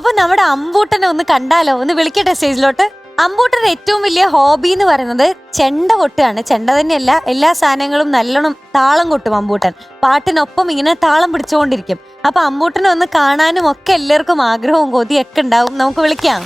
അപ്പൊ നമ്മുടെ അമ്പൂട്ടനെ ഒന്ന് കണ്ടാലോ? ഒന്ന് വിളിക്കട്ടെ സ്റ്റേജിലോട്ട്. അമ്പൂട്ടന്റെ ഏറ്റവും വലിയ ഹോബി എന്ന് പറയുന്നത് ചെണ്ട കൊട്ടുകയാണ്. ചെണ്ട തന്നെയല്ല എല്ലാ സാധനങ്ങളും നല്ലോണം താളം കൊട്ടും അമ്പൂട്ടൻ. പാട്ടിനൊപ്പം ഇങ്ങനെ താളം പിടിച്ചുകൊണ്ടിരിക്കും. അപ്പൊ അമ്പൂട്ടനെ ഒന്ന് കാണാനും ഒക്കെ എല്ലാവർക്കും ആഗ്രഹവും കൊതിയൊക്കെ ഉണ്ടാവും. നമുക്ക് വിളിക്കാം.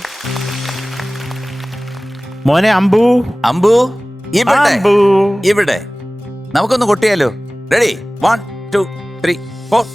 മോനെ അമ്പു. അമ്പു ഇവിടെ. അമ്പു. ഇവിടെ. നമുക്കൊന്ന് കൊട്ടിയാലോ. Ready one two three four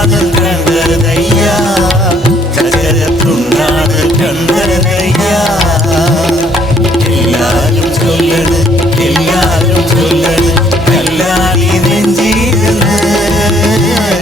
ഉണ്ടാണ് കണ്ടതയ്യ ചകരത്തുണ്ടാണ് കണ്ടതയ്യ എല്ലാരും ചൊല്ലണ് എല്ലാരും ചൊല്ലണ് കല്ലാണി നെഞ്ചിരുന്ന്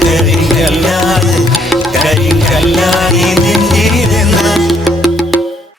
കരിങ്കല്ലാണ് കരിങ്കല്ലാണി നെഞ്ചിരുന്ന്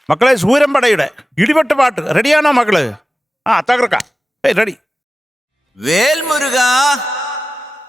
മക്കളെ സൂരമ്പടയുടെ ഇടിവെട്ട് പാട്ട് റെഡിയാണോ മക്കള് ആ തകർക്ക റെഡി വേൽമുരുക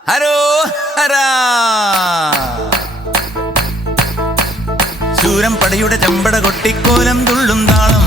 ഹരോ ഹരാ കൊട്ടിക്കോലം തുള്ളും താളം.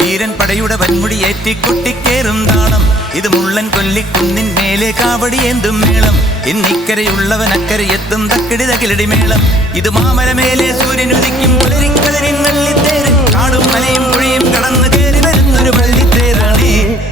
വീരൻ പടയുടെ വൻമുടി ഏറ്റി കൊട്ടിക്കേറും താളം. ഇത് മുള്ളൻ കൊല്ലിക്കുന്നിൻ മേലെ കാവടി എന്തും മേളം. ഇന്നിക്കരയുള്ളവൻ അക്കരെ എത്തും തക്കിടി തകിലടി മേളം. ഇത് മാമരമേലെ സൂര്യൻ ഉദിക്കും പുലരിക്കതിരിൻ വെള്ളിത്തേര് കാടും മലയും പുഴയും കടന്നു കയറി വരുന്നൊരു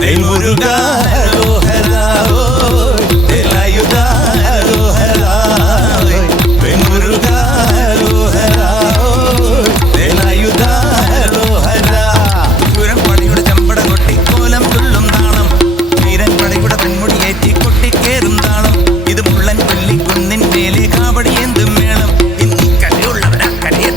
വേൽമുരുക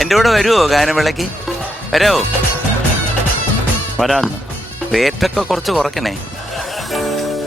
എന്റെ കൂടെ വരുമോ ഗാനവിളക്ക് വരാവോ വരാന്ന്. റേറ്റൊക്കെ കുറച്ച് കുറയ്ക്കണേ.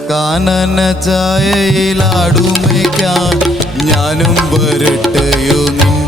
കാനന ചായയിലാടുമേക്കാൻ ഞാനും വരട്ടെയോ നിന്റെ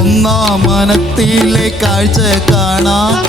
ഒന്നാം മനത്തിലെ കാഴ്ച കാണാം.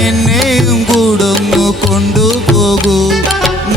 എന്നെയും കൂടൊന്നു കൊണ്ടുപോകൂ.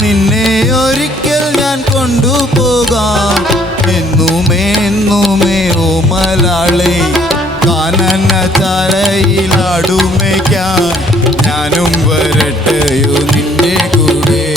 നിന്നെ ഒരിക്കൽ ഞാൻ കൊണ്ടുപോകാം. എന്നുമേ എന്നുമേ ഓ മലാളെ കാനന ചാലയിലാടുമേക്കാൻ ഞാനും വരട്ടെയോ? നിന്റെ കൂടെ